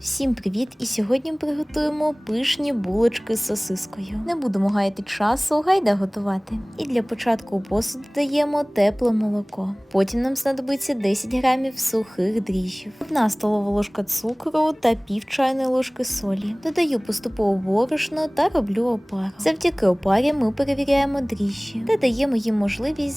Всім привіт! І сьогодні приготуємо пишні булочки з сосискою. Не будемо гаяти часу, гайда готувати. І для початку у посуд додаємо тепле молоко. Потім нам знадобиться 10 грамів сухих дріжджів, одна столова ложка цукру та пів чайної ложки солі. Додаю поступово борошно та роблю опару. Завдяки опарі ми перевіряємо дріжджі та даємо їм можливість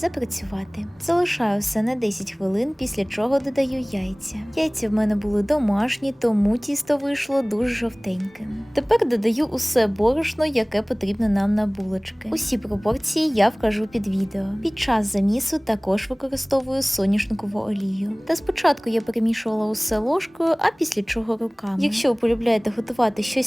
запрацювати. Залишаю все на 10 хвилин, після чого додаю яйця. Яйця в мене були домашні, тому тісто вийшло дуже жовтеньким. Тепер додаю усе борошно, яке потрібно нам на булочки. Усі пропорції я вкажу під відео. Під час замісу також використовую соняшникову олію. Та спочатку я перемішувала усе ложкою, а після чого руками. Якщо ви полюбляєте готувати щось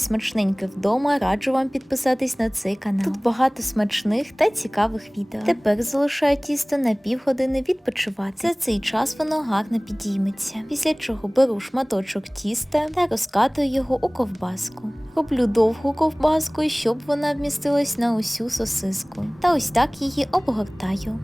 смачненьке вдома, раджу вам підписатись на цей канал. Тут багато смачних та цікавих відео. Тепер залишаю тісто на півгодини відпочивати. За цей час воно гарно підійметься. Після чого беру шматочок тіста та розкатую його у ковбаску. Роблю довгу ковбаску, щоб вона вмістилась на усю сосиску. Та ось так її обгортаю.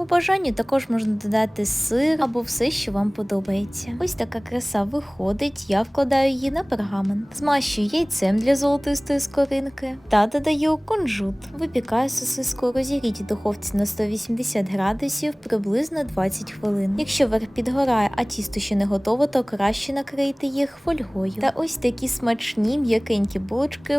У бажанні також можна додати сир або все, що вам подобається. Ось така краса виходить, я вкладаю її на пергамент, змащую яйцем для золотистої скоринки та додаю кунжут. Випікаю сосиску розігріть духовці на 180 градусів приблизно 20 хвилин. Якщо верх підгорає, а тісто ще не готово, то краще накрийте їх фольгою. Та ось такі смачні м'якенькі булочки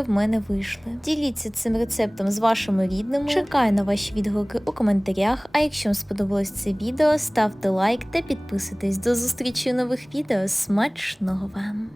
в мене вийшли. Діліться цим рецептом з вашими рідними. Чекаю на ваші відгуки у коментарях. А вам сподобалось це відео, ставте лайк та підписуйтесь. До зустрічі у нових відео. Смачного вам!